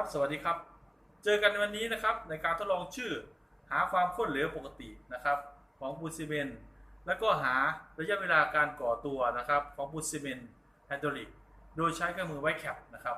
ครับ สวัสดีครับ เจอกันในวันนี้นะครับในการทดลองชื่อหาความข้นเหลวปกตินะครับ ของปูนซีเมนต์แล้วก็หาระยะเวลาการก่อตัวนะครับ ของปูนซีเมนต์ไฮดรอลิก โดยใช้เครื่องมือไว้แคปนะครับ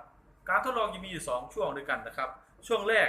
การทดลองจะมีอยู่ 2 ช่วงด้วยกันนะครับ ช่วงแรก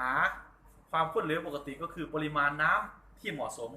หาความข้นเหลวปกติก็คือปริมาณน้ำที่เหมาะสม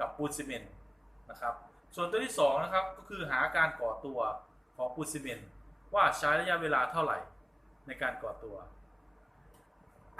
กับปูนซีเมนต์นะครับ ส่วนตัวที่2นะครับก็คือหาการก่อตัวของปูนซีเมนต์ว่าใช้ระยะเวลาเท่าไหร่ ในการก่อตัว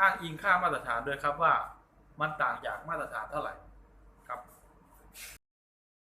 อ้างอิงค่ามาตรฐานด้วยครับว่ามันต่างจากมาตรฐานเท่าไหร่ครับ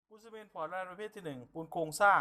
ปูนซีเมนต์พอร์ตแลนด์ประเภทที่ 1 ปูนโครงสร้าง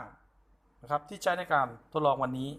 นะครับที่ใช้ในการทดลองวันนี้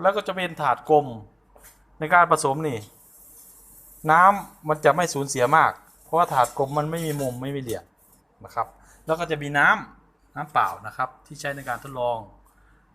แล้วก็จะเป็นถาดกลมในการผสมนี่ น้ำมันจะไม่สูญเสียมาก เพราะว่าถาดกลมมันไม่มีมุมไม่มีเหลี่ยมนะครับ แล้วก็จะมีน้ำน้ำเปล่านะครับที่ใช้ในการทดลอง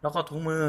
แล้วก็ถุงมือ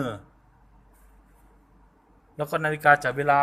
แล้วก็นาฬิกาจับเวลา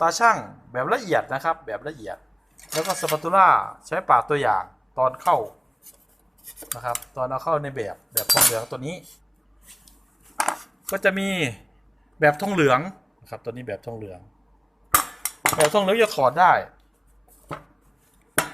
ตาช่างแบบละเอียดนะครับ แบบละเอียด แล้วก็สปาตูล่าใช้ปาดตัวอย่างตอนเข้านะครับ ตอนเอาเข้าในแบบแบบทองเหลืองตัวนี้ ก็จะมีแบบทองเหลืองนะครับตัวนี้แบบทองเหลือง แบบทองเหลืองจะถอดได้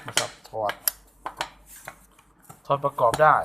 นะครับถอดถอดประกอบได้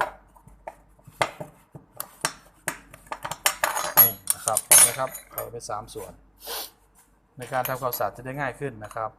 นะครับเห็นะครับเอาไปสามส่วน ในการทำความสะอาดจะได้ง่ายขึ้นนะครับ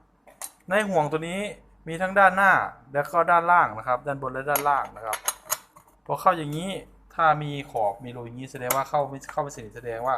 ในห่วงตัวนี้มีทั้งด้านหน้าและก็ด้านล่างนะครับ ด้านบนและด้านล่างนะครับพอเข้าอย่างนี้ถ้ามีขอบมีรูอย่างนี้แสดงว่าเข้าไม่เข้าไม่สนิทแสดงว่า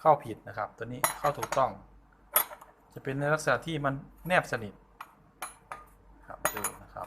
เข้าผิดนะครับ ตัวนี้เข้าถูกต้อง จะเป็นในลักษณะที่มันแนบสนิทครับดูนะครับ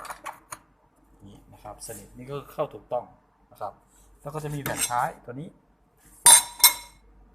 นี่นะครับสนิทนี่ก็เข้าถูกต้องนะครับ แล้วก็จะมีแผ่นท้ายตัวนี้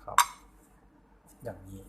ครับ อย่างนี้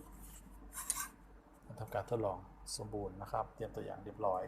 มาทำการทดลองสมบูรณ์นะครับ เตรียมตัวอย่างเรียบร้อย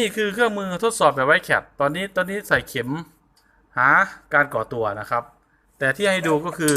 นี่คือเครื่องมือทดสอบแบบไว้แคปตอนนี้ตอนนี้ใส่เข็มหาการก่อตัวนะครับ แต่ที่ให้ดูก็คือ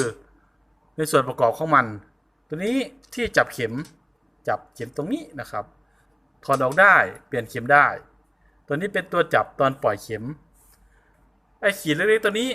ในส่วนประกอบของมัน ตัวนี้ที่จับเข็มจับเข็มตรงนี้นะครับถอดออกได้เปลี่ยนเข็มได้ ตัวนี้เป็นตัวจับตอนปล่อยเข็มไอ้ขีดเล็กๆตัวนี้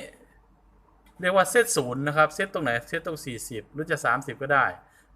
เรียกว่าเซตศูนย์นะครับ เซตตรงไหน เซตตรง 40 หรือจะ 30 ก็ได้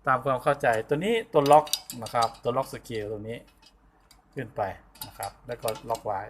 ตามความเข้าใจ ตัวนี้ตัวล็อกนะครับ ตัวล็อกสเกลตรงนี้ ขึ้นไปนะครับ แล้วก็ล็อกไว้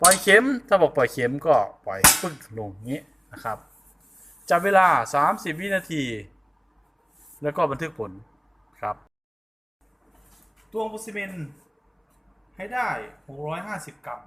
ปล่อยเข็ม ถ้าบอกปล่อยเข็มก็ปล่อยปึ้งลงอย่างนี้นะครับ จับเวลา 30 วินาที แล้วก็บันทึกผลครับตวงปูนซีเมนต์ให้ได้ 650 กรัม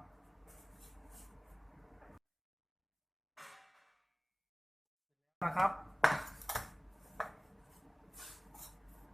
นะครับ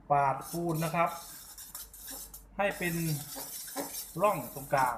ปาดปูนนะครับ ให้เป็นร่องตรงกลาง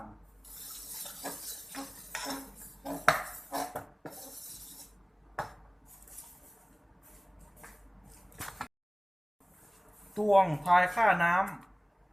ตวงทายค่าน้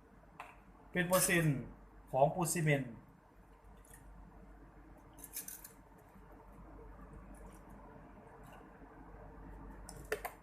ำเป็นเปอร์เซ็นต์ของปูนซีเมนต์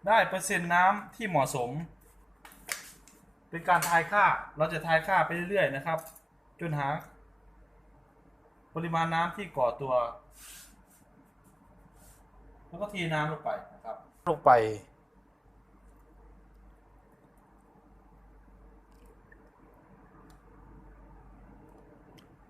ได้เปอร์เซ็นต์น้ำที่เหมาะสม เป็นการทายค่าเราจะทายค่าไปเรื่อยๆนะครับ จนหา ปริมาณน้ำที่ก่อตัว แล้วก็เทีน้ำลงไปนะครับ ลงไป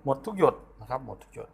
หมดทุกหยดนะครับ หมดทุกหยด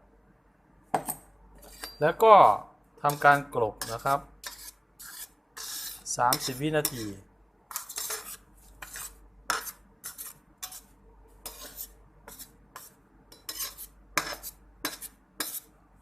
แล้วก็ทำการกลบนะครับ 30วินาที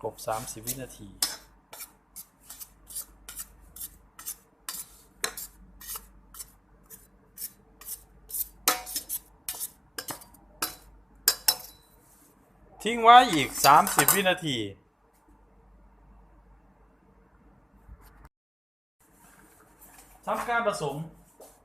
กลบ30วินาที ทิ้งไว้อีก30วินาที ทำการผสม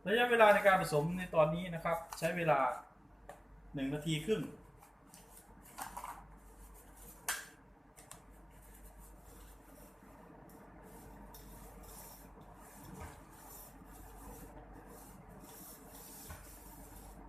ระยะเวลาในการผสมในตอนนี้นะครับ ใช้เวลา 1 นาทีครึ่ง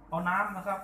เอาน้ำนะครับ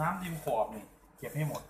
น้ำริมขอบนี่เก็บให้หมด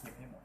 เก็บให้หมด น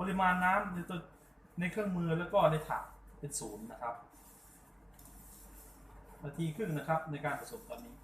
ปริมาณน้ำในตัวในเครื่องมือแล้วก็ในถังเป็นศูนย์นะครับนาทีครึ่งนะครับในการผสมตอนนี้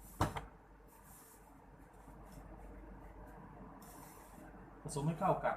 ผสมให้เข้ากัน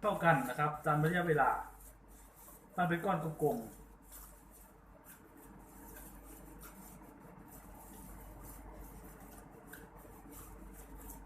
เข้ากันนะครับตามระยะเวลาตั้งเป็นก้อนกลมๆ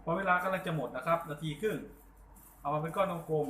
พอเวลากำลังจะหมดนะครับ นาทีครึ่ง เอามาเป็นก้อนกลม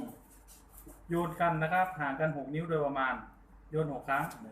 โยนกันนะครับ ห่างกัน 6 นิ้วโดยประมาณ โยน 6 ครั้ง 1 2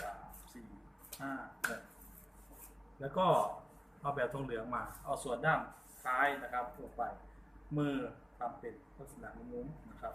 3 4 5 6แล้วก็เอาแบบทองเหลืองมา เอาส่วนด้านท้ายนะครับลงไป มือทำเป็นลักษณะงุ้มนะครับ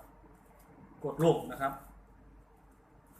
กดลงนะครับ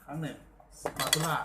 ครั้งหนึ่งสปาตูล่า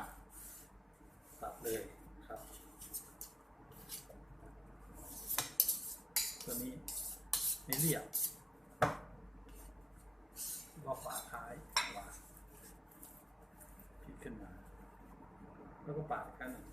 ตัดเลยครับ ตัวนี้ให้เรียบก็ฝาท้ายวางพลิกขึ้นมา แล้วก็ปาดอีกครั้งหนึ่ง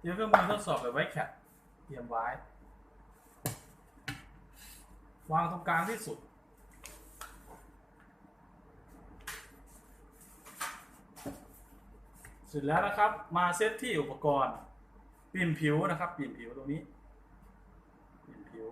เดี๋ยวเครื่องมือทดสอบแบบไว้แคปเตรียมไว้ วางตรงกลางที่สุดเสร็จแล้วนะครับ มาเซตที่อุปกรณ์ ปิ่ยนผิวนะครับ เปิ่ยนผิวตรงนี้ เปิ่ยนผิว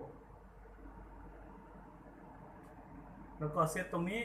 แล้วก็เซตตรงนี้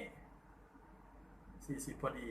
40 พอดี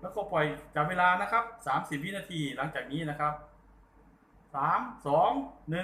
แล้วก็ปล่อยจับเวลานะครับ 30 วินาทีหลังจากนี้นะครับ 3 2 1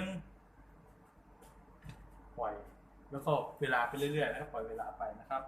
ปล่อย แล้วก็เวลาไปเรื่อยๆนะครับ ปล่อยเวลาไปนะครับ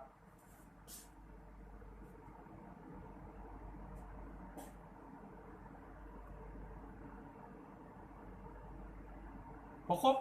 พอครบ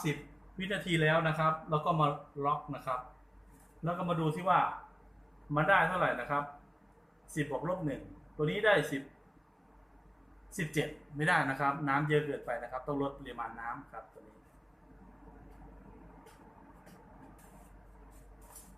30 วินาทีแล้วนะครับแล้วก็มาล็อกนะครับ แล้วก็มาดูที่ว่ามันได้เท่าไหร่นะครับ 10บวกลบ1ตัวนี้ได้ 10 17 ไม่ได้นะครับ น้ำเยอะเกินไปนะครับ ต้องลดปริมาณน้ำครับตัวนี้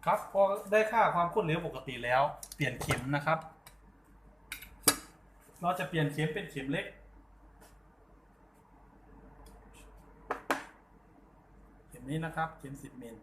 ครับพอได้ค่าความข้นเหลวปกติแล้ว เปลี่ยนเข็มนะครับ เราจะเปลี่ยนเข็มเป็นเข็มเล็ก เข็ม นี้นะครับเข็ม 10มิล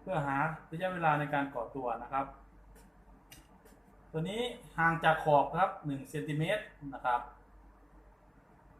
เพื่อหาระยะเวลาในการก่อตัวนะครับ ตัวนี้ห่างจากขอบครับ1เซนติเมตรนะครับ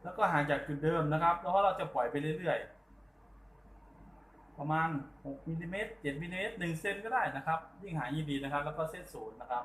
แล้วก็ห่างจากจุดเดิมนะครับ แล้วเราจะปล่อยไปเรื่อยๆ ประมาณ6มิลลิเมตร7มิลลิเมตร1เซนก็ได้นะครับ ยิ่งหายิ่งดีนะครับ แล้วก็เซตศูนย์นะครับ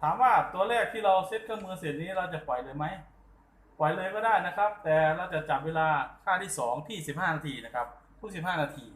ถามว่าตัวแรกที่เราเซตเครื่องมือเสร็จนี้เราจะปล่อยเลยไหม ปล่อยเลยก็ได้นะครับ แต่เราจะจับเวลาค่าที่ 2 ที่ 15 นาทีนะครับ ทุก 15 นาที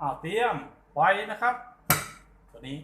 อ้าวเตรียมปล่อยนะครับ ตัวนี้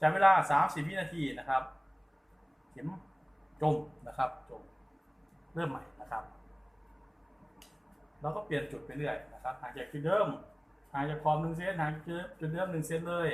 จับเวลา 30 วินาทีนะครับ เข็มจมนะครับจมเริ่มใหม่นะครับเราก็เปลี่ยนจุดไปเรื่อยนะครับห่างจากจุดเดิมห่างจากขอบหนึ่งเซนห่างจากจุดเดิมหนึ่งเซนเลย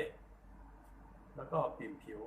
แล้วก็ปิ่มผิว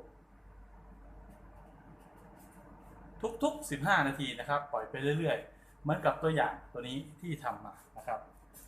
ทุกๆ 15 นาทีนะครับ ปล่อยไปเรื่อยๆ เหมือนกับตัวอย่างตัวนี้ที่ทำมานะครับ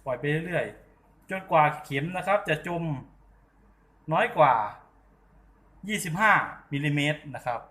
ปล่อยไปเรื่อยๆ จนกว่าเข็มนะครับจะจมน้อยกว่า 25มิลลิเมตรนะครับ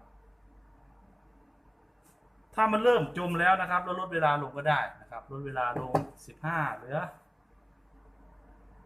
ถ้ามันเริ่มจมแล้วนะครับเราลดเวลาลงก็ได้นะครับลดเวลาลง 15 เหลือ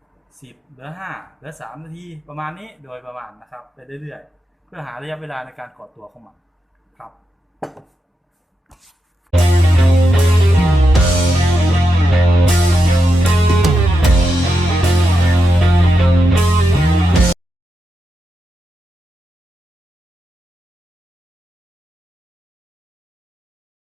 10 เหลือ 5 เหลือ 3 นาทีประมาณนี้โดยประมาณนะครับ ไปเรื่อยๆ เพื่อหาระยะเวลาในการก่อตัวเข้ามาครับ